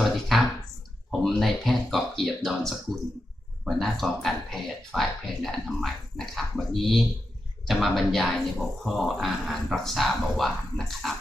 สวัสดีครับ ผมนายแพทย์กอบเกียรติดอนสกุลหัวหน้ากองการแพทย์ฝ่ายแพทย์และอนามัยนะครับ วันนี้จะมาบรรยายในหัวข้ออาหารรักษาเบาหวานนะครับ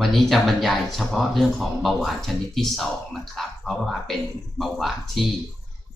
วันนี้จะบรรยายเฉพาะเรื่องของเบาหวานชนิดที่2นะครับ เพราะว่าเป็นเบาหวานที่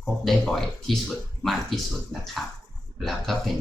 พบได้บ่อยที่สุดมากที่สุดนะครับ แล้วก็เป็น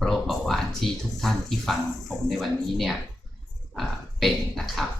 โรคเบาหวานที่ทุกท่านที่ฟังผมในวันนี้เนี่ยเป็นนะครับ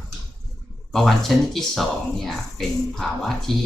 เบาหวานชนิดที่2เนี่ยเป็นภาวะที่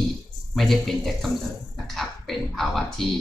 ไม่ได้เป็นแต่กำเนิดนะครับ เป็นภาวะที่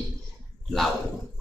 เรา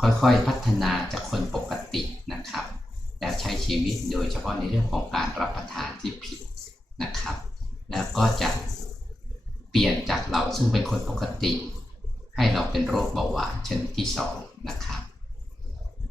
ค่อยๆพัฒนาจากคนปกตินะครับ แล้วใช้ชีวิตโดยเฉพาะในเรื่องของการรับประทานที่ผิดนะครับ แล้วก็จะเปลี่ยนจากเราซึ่งเป็นคนปกติ ให้เราเป็นโรคเบาหวานชนิดที่2นะครับ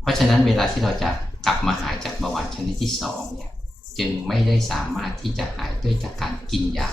เพราะฉะนั้นเวลาที่เราจะกลับมาหายจากเบาหวานชนิดที่2เนี่ย จึงไม่ได้สามารถที่จะหายด้วยจากการกินยา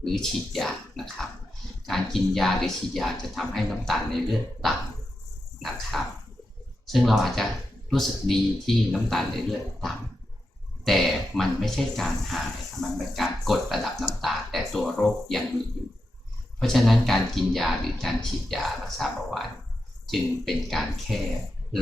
หรือฉีดยานะครับ การกินยาหรือฉีดยาจะทำให้น้ำตาลในเลือดต่ำนะครับ ซึ่งเราอาจจะรู้สึกดีที่น้ำตาลในเลือดต่ำแต่มันไม่ใช่การหาย มันเป็นการกดระดับน้ำตาลแต่ตัวโรคยังมีอยู่ เพราะฉะนั้นการกินยาหรือการฉีดยารักษาเบาหวานจึงเป็นการแค่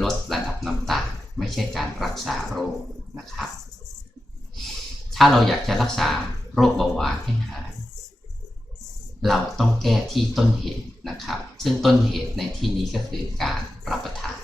ลดระดับน้ำตาลไม่ใช่การรักษาโรคนะครับ ถ้าเราอยากจะรักษาโรคเบาหวานให้หาย เราต้องแก้ที่ต้นเหตุนะครับ ซึ่งต้นเหตุในที่นี้ก็คือการรับประทาน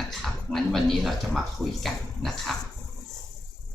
นะครับงั้นวันนี้เราจะมาคุยกันนะครับ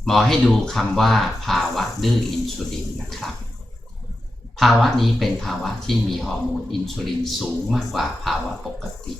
หมอให้ดูคำว่า ภาวะดื้ออินซูลินนะครับ ภาวะนี้เป็นภาวะที่มีฮอร์โมนอินซูลินสูงมากกว่าภาวะปกติ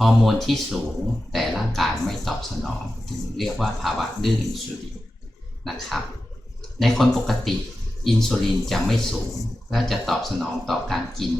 ฮอร์โมนที่สูงแต่ร่างกายไม่ตอบสนอง ถึงเรียกว่าภาวะดื้ออินซูลิน นะครับ ในคนปกติอินซูลินจะไม่สูง และจะตอบสนองต่อการกิน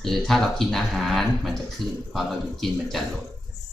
คือถ้าเรากินอาหารมันจะขึ้น พอเราหยุดกินมันจะลด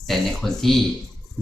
แต่ในคนที่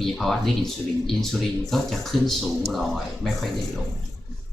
มีภาวะดื้ออินซูลิน อินซูลินก็จะขึ้นสูงลอย ไม่ค่อยได้ลง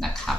นะครับ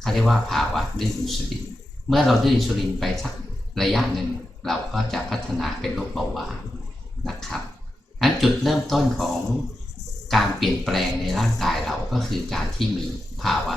เขาเรียกว่าภาวะดื้ออินซูลิน เมื่อเราดื้ออินซูลินไปสักระยะหนึ่ง เราก็จะพัฒนาเป็นโรคเบาหวานนะครับนั้นจุดเริ่มต้นของ การเปลี่ยนแปลงในร่างกายเราก็คือการที่มีภาวะ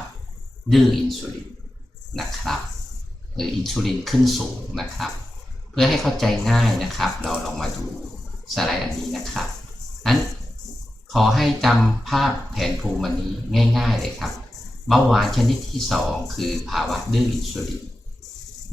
ดื้ออินซูลินนะครับ หรืออินซูลินขึ้นสูงนะครับ เพื่อให้เข้าใจง่ายนะครับ เราลองมาดูสไลด์อันนี้นะครับนั้นขอให้จำภาพแผนภูมิอันนี้ง่าย ๆ เลยครับเบาหวานชนิดที่ 2 คือภาวะดื้ออินซูลิน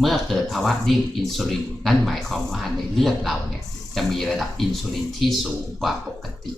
เมื่อเกิดภาวะดื้ออินซูลินนั่นหมายความว่าในเลือดเราเนี่ยจะมีระดับอินซูลินที่สูงกว่าปกติ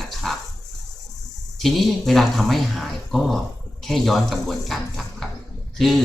นะครับ ทีนี้เวลาทำให้หายก็แค่ย้อนกระบวนการกลับครับ คือ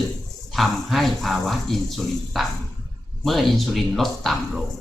ทำให้ภาวะอินซูลินต่ำเมื่ออินซูลินลดต่ำลง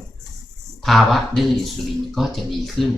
ภาวะดื้ออินซูลินก็จะดีขึ้น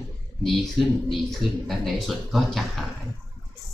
ดีขึ้นดีขึ้นและในที่สุดก็จะหาย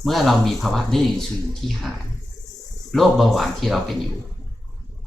เมื่อเรามีภาวะดื้ออินซูลินที่หายโรคเบาหวานที่เราเป็นอยู่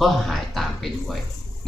ก็หายตามไปด้วย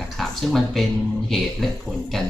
นะครับ ซึ่งมันเป็นเหตุและผลกัน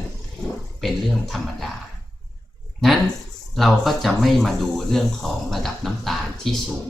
เป็นเรื่องธรรมดา นั้นเราก็จะไม่มาดูเรื่องของระดับน้ำตาลที่สูง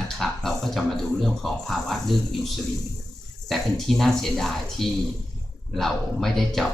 นะครับ เราก็จะมาดูเรื่องของภาวะดื้ออินซูลิน แต่เป็นที่น่าเสียดายที่เราไม่ได้เจาะ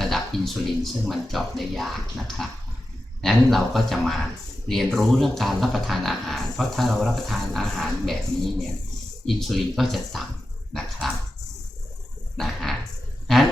ระดับอินซูลิน ซึ่งมันเจาะได้ยากนะครับนั้นเราก็จะมาเรียนรู้เรื่องการรับประทานอาหาร เพราะถ้าเรารับประทานอาหารแบบนี้เนี่ยอินซูลินก็จะต่ำนะครับนะฮะนั้น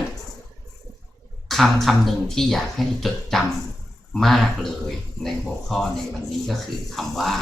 คำคำหนึ่งที่อยากให้จดจำ มากเลยในหัวข้อในวันนี้ก็คือคำว่า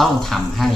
ต้องทำให้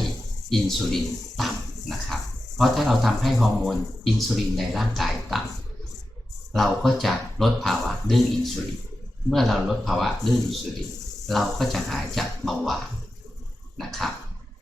อินซูลินต่ำนะครับ เพราะถ้าเราทำให้ฮอร์โมนอินซูลินในร่างกายต่ำเราก็จะลดภาวะดื้ออินซูลิน เมื่อเราลดภาวะดื้ออินซูลิน เราก็จะหายจากเบาหวานนะครับ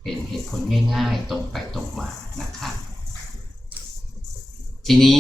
เป็นเหตุผลง่าย ๆ ตรงไปตรงมานะครับ ทีนี้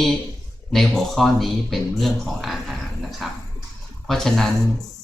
ในหัวข้อนี้เป็นเรื่องของอาหารนะครับ เพราะฉะนั้น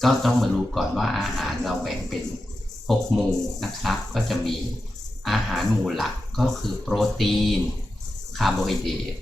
ก็ต้องมารู้ก่อนว่าอาหารเราแบ่งเป็น6หมู่นะครับ ก็จะมีอาหารหมู่หลักก็คือโปรตีน คาร์โบไฮเดรต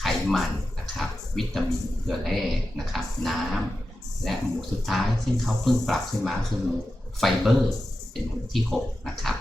ไขมันนะครับ วิตามินเกลือแร่นะครับ น้ำและหมู่สุดท้าย ซึ่งเขาเพิ่งปรับขึ้นมาคือหมู่ไฟเบอร์เป็นหมู่ที่ 6 นะครับ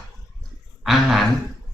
อาหาร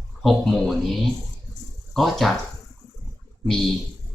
6 หมู่นี้ ก็จะมี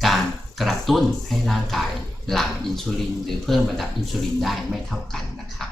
การกระตุ้นให้ร่างกาย หลั่งอินซูลิน หรือเพิ่มระดับอินซูลินได้ไม่เท่ากันนะครับ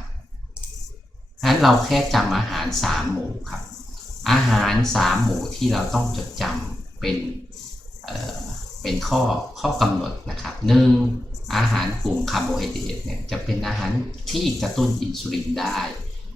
ฉะนั้นเราแค่จำอาหาร 3 หมู่ครับ อาหารสามหมู่ที่เราต้องจดจำเป็นเเป็นข้อข้อกำหนดนะครับหนึ่งอาหารกลุ่มคาร์โบไฮเดรตเนี่ยจะเป็นอาหารที่กระตุ้นอินซูลินได้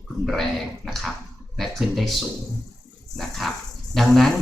รุนแรงนะครับ และขึ้นได้สูงนะครับ ดังนั้น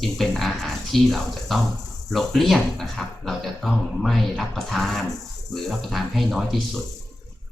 จึงเป็นอาหารที่เราจะต้อง หลบเลี่ยงนะครับ เราจะต้องไม่รับประทานหรือรับประทานให้น้อยที่สุด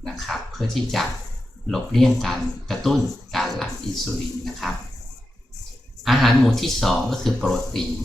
นะครับ เพื่อที่จะหลบเลี่ยงการกระตุ้นการหลั่งอินซูลินนะครับ อาหารหมู่ที่ 2 ก็คือโปรตีน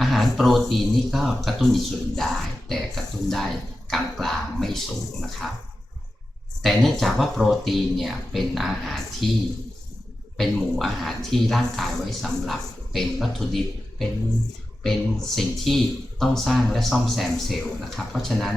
อาหารโปรตีนนี่ก็กระตุ้นอินซูลินได้ แต่กระตุ้นได้กลางๆไม่สูงนะครับ แต่เนื่องจากว่าโปรตีนเนี่ยเป็นอาหารที่เป็นหมู่อาหารที่ร่างกายไว้สำหรับเป็นวัตถุดิบเป็น เป็นสิ่งที่ต้องสร้างและซ่อมแซมเซลล์นะครับ เพราะฉะนั้น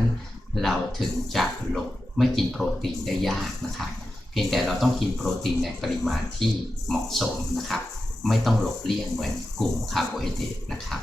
เราถึงจะหลบไม่กินโปรตีนได้ยากนะครับ เพียงแต่เราต้องกินโปรตีนในปริมาณที่เหมาะสมนะครับ ไม่ต้องหลบเลี่ยงเหมือนกลุ่มคาร์โบไฮเดรตนะครับ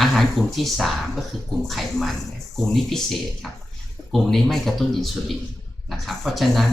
อาหารกลุ่มที่ 3 ก็คือกลุ่มไขมันกลุ่มนี้พิเศษครับ กลุ่มนี้ไม่กระตุ้นอินซูลินนะครับ เพราะฉะนั้น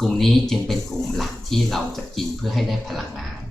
กลุ่มนี้จึงเป็นกลุ่มหลักที่เราจะกินเพื่อให้ได้พลังงาน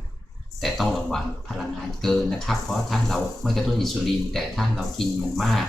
แต่ต้องระวังพลังงานเกินนะครับ เพราะถ้าเราไม่กระตุ้นอินซูลิน แต่ถ้าเรากินมันมาก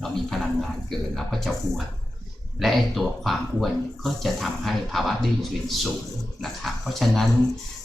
เรามีพลังงานเกินเราก็จะอ้วน และตัวความอ้วนก็จะทำให้ภาวะดื้ออินซูลินสูงนะครับ เพราะฉะนั้น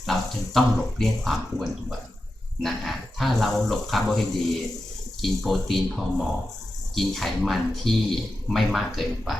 เราจึงต้องหลบเลี่ยงความอ้วนด้วยนะฮะถ้าเราหลบคาร์โบไฮเดรตกินโปรตีนพอเหมาะกินไขมันที่ไม่มากเกินไป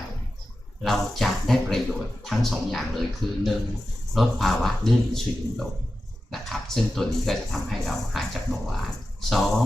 เราจะได้ประโยชน์ทั้งสองอย่างเลยคือหนึ่งลดภาวะดื้ออินซูลินลง นะครับ ซึ่งตัวนี้ก็จะทำให้เราหายจากเบาหวานสอง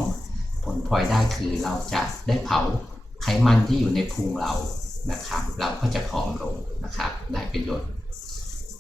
ผลพลอยได้คือเราจะได้เผาไขมันที่อยู่ในพุงเรานะครับ เราก็จะผอมลงนะครับ ได้ประโยชน์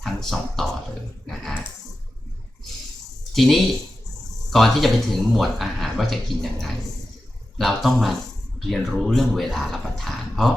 ทั้งสองต่อเลยนะฮะทีนี้ก่อนที่จะไปถึงหมวดอาหารว่าจะกินยังไง เราต้องมาเรียนรู้เรื่องเวลารับประทาน เพราะ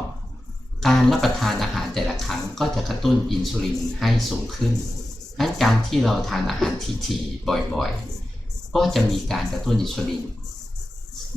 การรับประทานอาหารแต่ละครั้งก็จะกระตุ้นอินซูลินให้สูงขึ้น นั้นการที่เราทานอาหารถี่ๆบ่อยๆ ก็จะมีการกระตุ้นอินซูลิน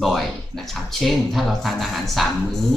บ่อยนะครับ เช่น ถ้าเราทานอาหาร 3 มื้อ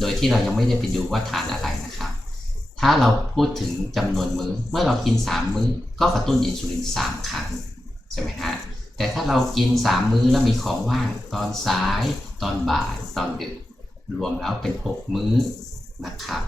โดยที่เรายังไม่ได้ไปดูว่าทานอะไรนะครับ ถ้าเราพูดถึงจำนวนมื้อ เมื่อเรากิน 3 มื้อ ก็กระตุ้นอินซูลิน 3 ครั้งใช่ไหมฮะ แต่ถ้าเรากิน 3 มื้อแล้วมีของว่างตอนสาย ตอนบ่าย ตอนดึก รวมแล้วเป็น 6 มื้อนะครับ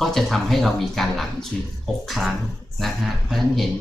ก็จะทำให้เรามีการหลั่งอินซูลิน6ครั้งนะฮะเพราะฉะนั้นเห็น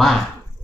ว่า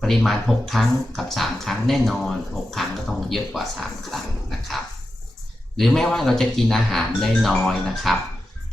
ปริมาณ 6 ครั้งกับ 3 ครั้งแน่นอน 6 ครั้งก็ต้องเยอะกว่า 3 ครั้งนะครับ หรือแม้ว่าเราจะกินอาหารได้น้อยนะครับ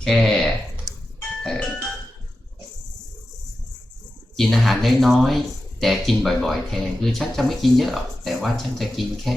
แค่กินอาหารได้น้อย แต่กินบ่อยๆแทนคือฉันจะไม่กินเยอะหรอกแต่ว่าฉันจะกินแค่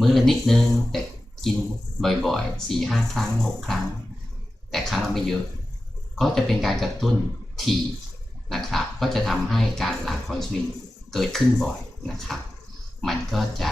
มื้อละนิดนึง แต่กินบ่อยๆสี่ห้าครั้งหกครั้ง แต่ครั้งละไม่เยอะ ก็จะเป็นการกระตุ้นถี่นะครับ ก็จะทำให้การหลั่งคอร์ติซอลเกิดขึ้นบ่อยนะครับ มันก็จะ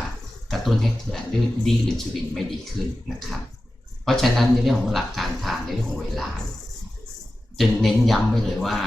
กระตุ้นให้เกิดดีอินซูลินไม่ดีขึ้นนะครับ เพราะฉะนั้นในเรื่องของหลักการทานในเรื่องของเวลา จึงเน้นย้ำไว้เลยว่า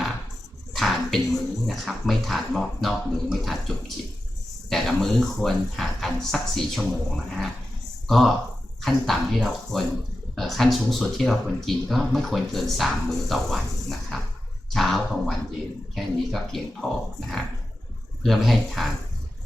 ทานเป็นมื้อนะครับ ไม่ทานนอกนอกมื้อไม่ทานจุบจิบแต่ละมื้อควรห่างกันสักสี่ชั่วโมงนะฮะก็ขั้นต่ำที่เราควร ขั้นสูงสุดที่เราควรกินก็ไม่ควรเกิน 3 มื้อต่อวันนะครับ เช้ากลางวันเย็นแค่นี้ก็เพียงพอนะฮะเพื่อไม่ให้ทาน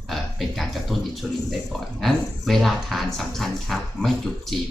เเป็นการกระตุ้นอินซูลินได้บ่อยนั้นเวลาทานสำคัญครับ ไม่จุบจีบ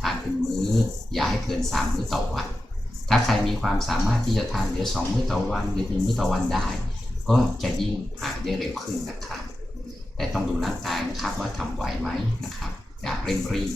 ทานเป็นมื้อ อย่าให้เกิน 3 มื้อต่อวัน ถ้าใครมีความสามารถที่จะทานเหลือ 2 มื้อต่อวันหรือ1มื้อต่อวันได้ ก็จะยิ่งหายได้เร็วขึ้นนะครับ แต่ต้องดูร่างกายนะครับว่าทำไหวไหมนะครับอย่าเร่งรีบ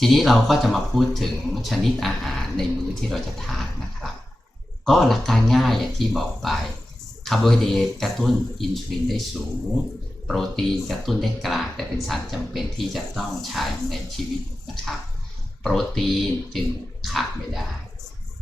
ทีนี้เราก็จะมาพูดถึงชนิดอาหารในมื้อที่เราจะทานนะครับ ก็หลักการง่ายอย่างที่บอกไปคาร์โบไฮเดรตกระตุ้นอินซูลินได้สูง โปรตีนกระตุ้นได้กลาง แต่เป็นสารจำเป็นที่จะต้องใช้ในชีวิตนะครับ โปรตีนจึงขาดไม่ได้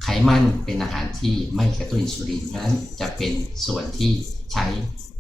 ไขมันเป็นอาหารที่ไม่กระตุ้นอินซูลินเพราะนั้นจะเป็นส่วนที่ใช้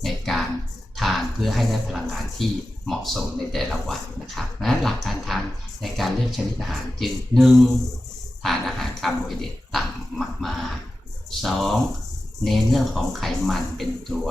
ในการทานเพื่อให้ได้พลังงานที่ เหมาะสมในแต่ละวันนะครับดังนั้นหลักการทานในการเลือกชนิดอาหารจึงหนึ่งทานอาหารคาร์โบไฮเดรตต่ำมากๆสองเน้นเรื่องของไขมันเป็นตัว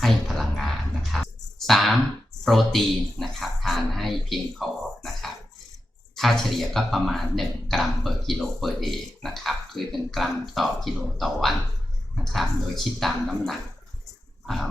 ให้พลังงานนะครับสามโปรตีนนะครับทานให้เพียงพอนะครับค่าเฉลี่ยก็ประมาณ 1 กรัม per กิโล per day นะครับคือ1กรัมต่อกิโลต่อวันนะครับโดยคิดตามน้ำหนัก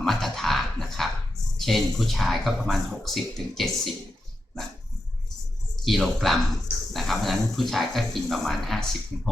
มาตรฐานนะครับ เช่นผู้ชายก็ประมาณ 60ถึง70นะกิโลกรัมนะครับเพราะฉะนั้นผู้ชายก็กินประมาณ 50ถึง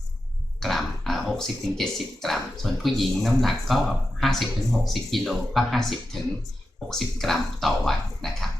60กรัมอ่า60ถึง70กรัม ส่วนผู้หญิงน้ำหนักก็50ถึง60กิโลก็50ถึง60กรัมต่อวันนะครับ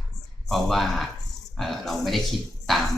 เพราะว่าเเราไม่ได้คิดตาม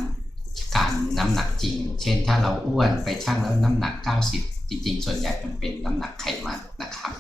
การน้ำหนักจริง เช่นถ้าเราอ้วนไปชั่งแล้วน้ำหนัก 90 จริง ๆ ส่วนใหญ่มันเป็นน้ำหนักไขมันนะครับ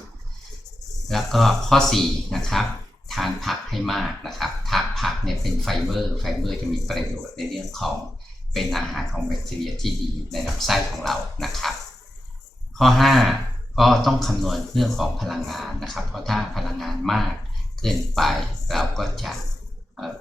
แล้วก็ข้อ4นะครับ ทานผักให้มากนะครับผักผักเนี่ยเป็นไฟเบอร์ ไฟเบอร์จะมีประโยชน์ในเรื่องของเป็นอาหารของแบคทีเรียที่ดีในลำไส้ของเรานะครับ ข้อ 5 ก็ต้องคำนวณเรื่องของพลังงานนะครับ เพราะถ้าพลังงานมากเกินไปเราก็จะอ่อ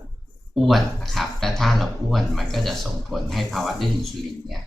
อ้วนนะครับและถ้าเราอ้วนมันก็จะส่งผลให้ภาวะดื้ออินซูลินเนี่ย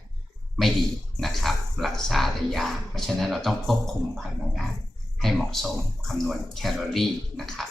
ไม่ดีนะครับ รักษาได้ยากเพราะฉะนั้นเราต้องควบคุมพลังงานให้เหมาะสมคำนวณแคลอรี่นะครับ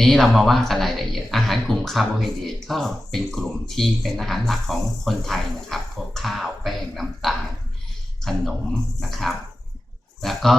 นี้เรามาว่ากันรายละเอียด อาหารกลุ่มคาร์โบไฮเดรตก็เป็นกลุ่มที่เป็นอาหารหลักของคนไทยนะครับ พวกข้าวแป้งน้ำตาล ขนมนะครับ แล้วก็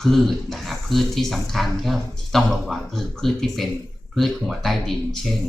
พืชนะฮะพืชที่สำคัญก็ที่ต้องระวังคือพืชที่เป็นพืชหัวใต้ดิน เช่น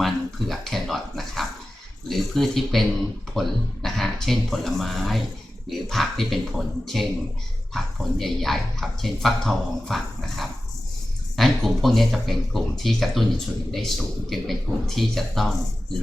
มันเผือกแครอทนะครับ หรือพืชที่เป็นผลนะฮะเช่นผลไม้ หรือผักที่เป็นผล เช่น ผักผลใหญ่ ๆ ครับ เช่นฟักทองฝักนะครับ นั้นกลุ่มพวกนี้จะเป็นกลุ่มที่กระตุ้นอินซูลินได้สูง จึงเป็นกลุ่มที่จะต้อง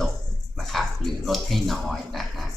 ลดนะครับหรือลดให้น้อยนะฮะ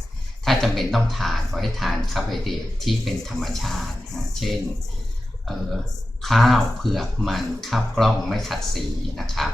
ถ้าจำเป็นต้องทานขอให้ทานคาร์โบไฮเดรตที่เป็นธรรมชาตินะฮะเช่นข้าวเผือกมันข้าวกล้องไม่ขัดสีนะครับ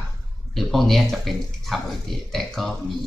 หรือพวกนี้จะเป็นคาร์โบไฮเดรตแต่ก็มี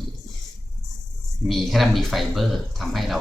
มีแค่มีไฟเบอร์ทำให้เรา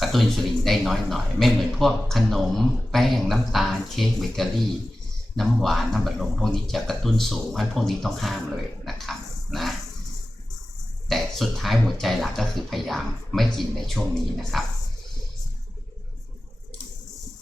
กระตุ้นอินซูลินได้น้อยหน่อย ไม่เหมือนพวกขนมแป้งน้ำตาลเค้กเบเกอรี่ น้ำหวานน้ำบัดลมพวกนี้จะกระตุ้นสูงเพราะพวกนี้ต้องห้ามเลยนะครับนะแต่สุดท้ายหัวใจหลักก็คือพยายามไม่กินในช่วงนี้นะครับ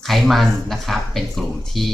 ไขมันนะครับเป็นกลุ่มที่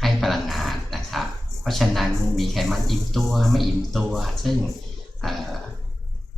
ให้พลังงานนะครับ เพราะฉะนั้นมีไขมันอิ่มตัวไม่อิ่มตัว ซึ่ง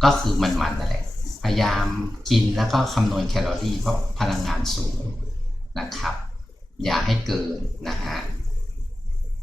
ก็คือมันๆนั่นแหละพยายามกินแล้วก็คำนวณแคลอรี่เพราะพลังงานสูงนะครับ อย่าให้เกินนะฮะ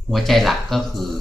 หัวใจหลักก็คือ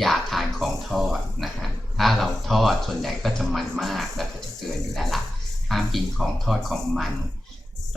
อย่าทานของทอดนะฮะถ้าเราทอดส่วนใหญ่ก็จะมันมากแล้วก็จะเกินอยู่แล้วล่ะห้ามกินของทอดของมัน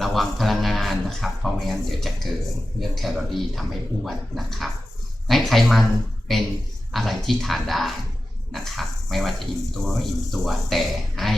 ระวังพลังงานนะครับเพราะไม่งั้นเดี๋ยวจะเกินเรื่องแคลอรี่ทำให้อ้วนนะครับงั้นไขมันเป็นอะไรที่ทานได้นะครับ ไม่ว่าจะอิ่มตัวอิ่มตัวแต่ให้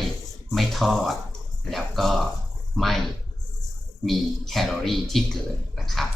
ไม่ทอด แล้วก็ไม่มีแคลอรี่ที่เกินนะครับ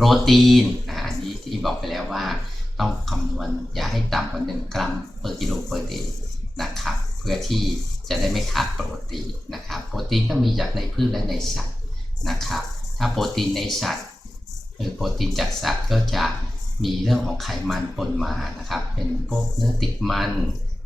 โปรตีนนะอันนี้ที่บอกไปแล้วว่าต้องคำนวณอย่าให้ต่ำกว่า 1 กรัมเปอร์กิโลเปอร์เดย์นะครับ เพื่อที่จะได้ไม่ขาดโปรตีนนะครับ โปรตีนก็มีจากในพืชและในสัตว์นะครับ ถ้าโปรตีนในสัตว์หรือโปรตีนจากสัตว์ก็จะมีเรื่องของไขมันปนมานะครับ เป็นพวกเนื้อติดมัน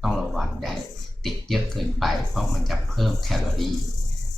ต้องระวังได้ติดเยอะเกินไป เพราะมันจะเพิ่มแคลอรี่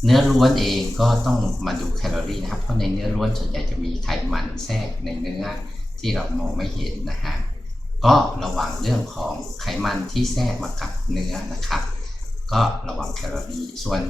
เนื้อล้วนเองก็ต้องมาดูแคลอรี่นะครับ เพราะในเนื้อล้วนส่วนใหญ่จะมีไขมันแทรกในเนื้อที่เรามองไม่เห็นนะฮะก็ระวังเรื่องของไขมันที่แทรกมากับเนื้อนะครับ ก็ระวังแคลอรี่ส่วน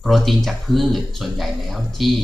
โปรตีนจากพืชส่วนใหญ่แล้วที่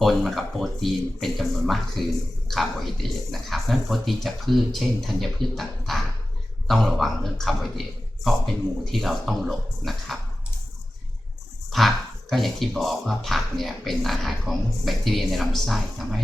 ปนมากับโปรตีนเป็นจำนวนมากคือคาร์โบไฮเดรตนะครับนั้นโปรตีนจากพืชเช่นธัญพืชต่างๆ ต้องระวังเรื่องคาร์โบไฮเดรตเพราะเป็นหมู่ที่เราต้องหลบนะครับ ผัก ก็อย่างที่บอกว่าผักเนี่ยเป็นอาหารของแบคทีเรียในลำไส้ทำให้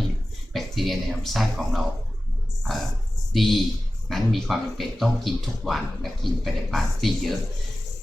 แบคทีเรียในลำไส้ของเราเดีนั้นมีความจำเป็นต้องกินทุกวันและกินไปในปริมาณที่เยอะ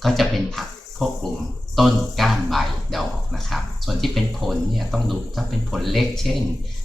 ก็จะเป็นผักพวกกลุ่มต้นก้านใบดอกนะครับ ส่วนที่เป็นผลเนี่ยต้องดูถ้าเป็นผลเล็กเช่น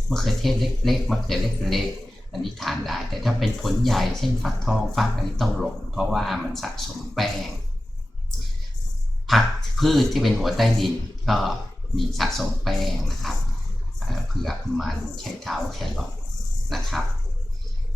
มะเขือเทศเล็กๆมะเขือเล็กๆอันนี้ทานได้ แต่ถ้าเป็นผลใหญ่เช่นฟักทองฟักอันนี้ต้องหลบเพราะว่ามันสะสมแป้ง ผักพืชที่เป็นหัวใต้ดินก็มีสะสมแป้งนะครับเอ่อเผือกมันไชเท้าแครอทนะครับ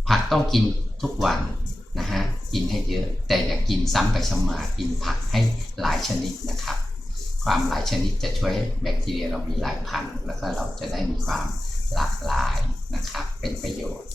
ผักต้องกินทุกวันนะฮะกินให้เยอะ แต่อย่ากินซ้ำไปซ้ำมากินผักให้หลายชนิดนะครับ ความหลายชนิดจะช่วยแบคทีเรียเรามีหลายพันธุ์แล้วก็เราจะได้มีความหลากหลายนะครับ เป็นประโยชน์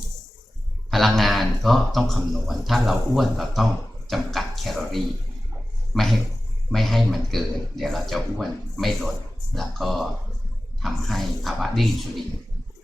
พลังงานก็ต้องคำนวณถ้าเราอ้วนเราต้องจำกัดแคลอรี่ ไม่ให้ ไม่ให้มันเกิน เดี๋ยวเราจะอ้วนไม่ลด แล้วก็ทำให้ภาวะดื้ออินซูลิน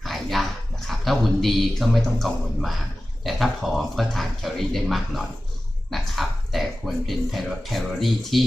หายยากนะครับ ถ้าหุ่นดีก็ไม่ต้องกังวลมาก แต่ถ้าผอมก็ทานแคลอรี่ได้มากหน่อยนะครับ แต่ควรเป็นแคลอรี่ที่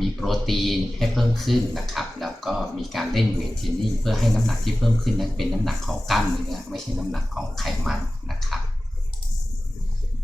มีโปรตีนให้เพิ่มขึ้นนะครับ แล้วก็มีการเล่นเวทเทรนนิ่งเพื่อให้น้ำหนักที่เพิ่มขึ้นนั้นเป็นน้ำหนักของกล้ามเนื้อไม่ใช่น้ำหนักของไขมันนะครับ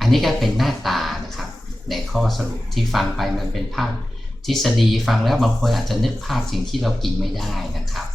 อันนี้ก็เป็นหน้าตานะ ในข้อสรุปที่ฟังไปมันเป็นภาพทฤษฎีฟังแล้วบางคนอาจจะนึกภาพสิ่งที่เรากินไม่ได้นะครับ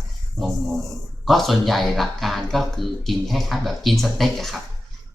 งงๆก็ส่วนใหญ่หลักการก็คือกินคล้ายๆแบบกินสเต็กอะครับ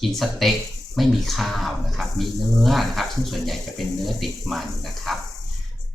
กินสเต็กไม่มีข้าวนะครับ มีเนื้อนะครับ ซึ่งส่วนใหญ่จะเป็นเนื้อติดมันนะครับ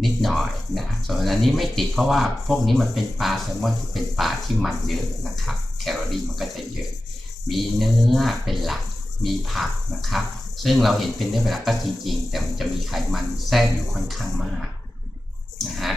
นิดหน่อยนะส่วนอันนี้ไม่ติดเพราะว่าพวกนี้มันเป็นปลาแซลมอนที่เป็นปลาที่มันเยอะนะครับ แคลอรี่มันก็จะเยอะ มีเนื้อเป็นหลักมีผักนะครับ ซึ่งเราเห็นเป็นเนื้เป็นหลักก็จริง ๆ แต่มันจะมีไขมันแทรกอยู่ค่อนข้างมากนะฮะ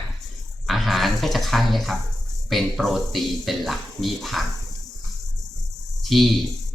อาหารก็จะคล้ายนี้ครับ เป็นโปรตีนเป็นหลักมีผัก ที่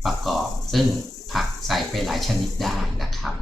ประกอบซึ่งผักใส่ไปหลายชนิดได้นะครับ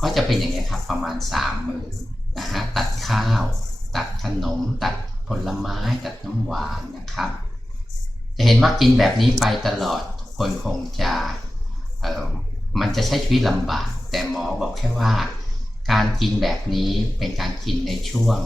ก็จะเป็นอย่างนี้ยครับประมาณ 3 มือนะฮะตัดข้าว ตัดขนม ตัดผลไม้ ตัดน้ำหวานนะครับ จะเห็นว่ากินแบบนี้ไปตลอดคนคงจะ มันจะใช้ชีวิตลำบาก แต่หมอบอกแค่ว่า การกินแบบนี้เป็นการกินในช่วง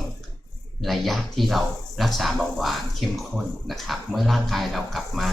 ระยะที่เรารักษาเบาหวานเข้มข้นนะครับ เมื่อร่างกายเรากลับมา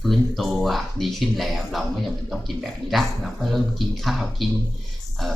ฟื้นตัวดีขึ้นแล้ว เราไม่จำเป็นต้องกินแบบนี้ละเราก็เริ่มกินข้าวกิน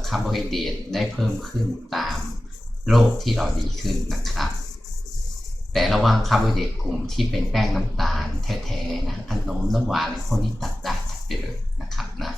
คาร์โบไฮเดรตได้เพิ่มขึ้นตามโรคที่เราดีขึ้นนะครับ แต่ระวังคาร์โบไฮเดรตกลุ่มที่เป็นแป้งน้ำตาลแท้ๆนะขนมน้ำหวานอะไรพวกนี้ตัดได้ตัดไปเลยนะครับนะ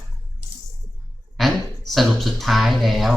สรุปสุดท้ายแล้ว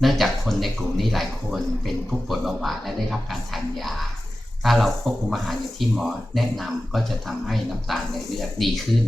เนื่องจากคนในกลุ่มนี้หลายคนเป็นผู้ป่วยเบาหวานและได้รับการทานยา ถ้าเราควบคุมอาหารอย่างที่หมอแนะนำก็จะทำให้น้ำตาลในเลือดดีขึ้น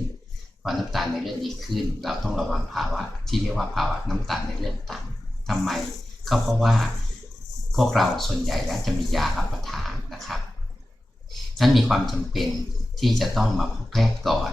พอน้ำตาลในเลือดดีขึ้น เราต้องระวังภาวะที่เรียกว่าภาวะน้ำตาลในเลือดต่ำทำไมก็เพราะว่าพวกเราส่วนใหญ่แล้วจะมียารับประทานนะครับนั้นมีความจำเป็นที่จะต้องมาพบแพทย์ก่อน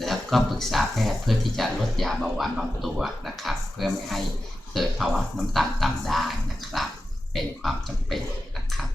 แล้วก็ปรึกษาแพทย์เพื่อที่จะลดยาเบาหวานบางตัวนะครับ เพื่อไม่ให้เกิดภาวะน้ำตาลต่ำได้นะครับ เป็นความจำเป็นนะครับ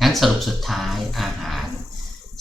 งั้นสรุปสุดท้ายอาหาร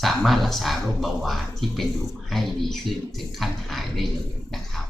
สามารถรักษาโรคเบาหวานที่เป็นอยู่ให้ดีขึ้นถึงขั้นหายได้เลยนะครับ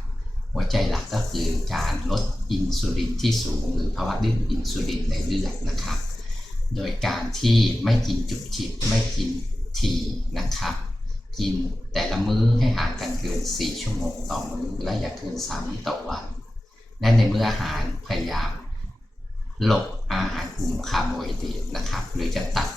หัวใจหลักก็คือการลดอินซูลินที่สูง หรือภาวะดื้ออินซูลินในเลือดนะครับ โดยการที่ไม่กินจุบจิบไม่กินทีนะครับ กินแต่ละมื้อให้ห่างกันเกิน 4 ชั่วโมงต่อมื้อและอย่าเกิน3มื้อต่อวันและในมื้ออาหารพยายามหลบอาหารกลุ่มคาร์โบไฮเดรตนะครับ หรือจะตัด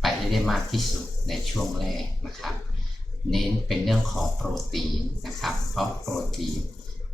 ไปให้ได้มากที่สุดในช่วงแรกนะครับ เน้นเป็นเรื่องของโปรตีนนะครับ เพราะโปรตีน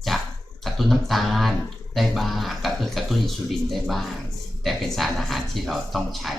จะกระตุ้นน้ำตาลได้บ้างกระตุ้นกระตุ้นอินซูลินได้บ้าง แต่เป็นสารอาหารที่เราต้องใช้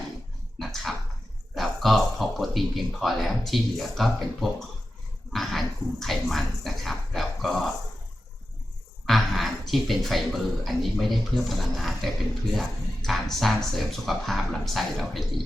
นะครับ แล้วก็พอโปรตีนเพียงพอแล้วที่เหลือก็เป็นพวกอาหารกลุ่มไขมันนะครับ แล้วก็อาหารที่เป็นไฟเบอร์ อันนี้ไม่ได้เพื่อพลังงานแต่เป็นเพื่อการสร้างเสริมสุขภาพลำไส้เราให้ดี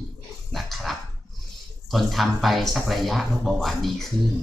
นะครับทนทำไปสักระยะโรคเบาหวานดีขึ้น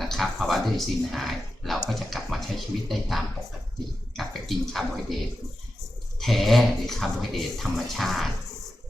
นะครับภาวะดื้อซินหาย เราก็จะกลับมาใช้ชีวิตได้ตามปกติ กลับไปกินคาร์โบไฮเดรตแท้หรือคาร์โบไฮเดรตธรรมชาติ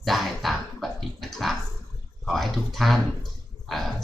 ได้ตามปกตินะครับ อให้ทุกท่าน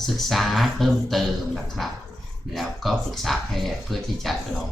ศึกษาเพิ่มเติมนะครับ แล้วก็ปรึกษาแพทย์เพื่อที่จะลอง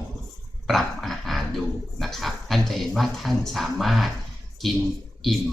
ปรับอาหารดูนะครับ ท่านจะเห็นว่าท่านสามารถกินอิ่ม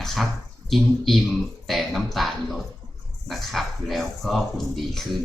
นะครับ กินอิ่มแต่น้ำตาลลดนะครับ แล้วก็หุ่นดีขึ้น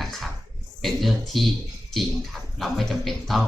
นะครับ เป็นเรื่องที่จริงครับเราไม่จำเป็นต้อง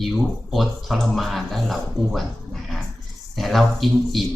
หิวอดทรมานแล้วเราอ้วนนะฮะแต่เรากินอิ่ม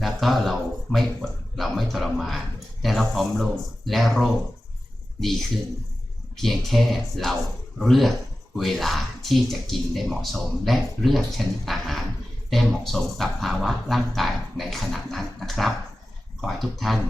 แล้วก็เราไม่อด เราไม่ทรมานแต่เราผอมลงและโรคดีขึ้น เพียงแค่เราเลือกเวลาที่จะกินได้เหมาะสม และเลือกชนิดอาหาร ได้เหมาะสมกับภาวะร่างกายในขณะนั้นนะครับ ขอให้ทุกท่าน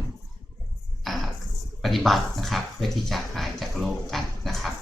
ปฏิบัตินะครับ เพื่อที่จะหายจากโรคกันนะครับ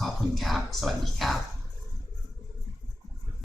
ขอบคุณครับ สวัสดีครับ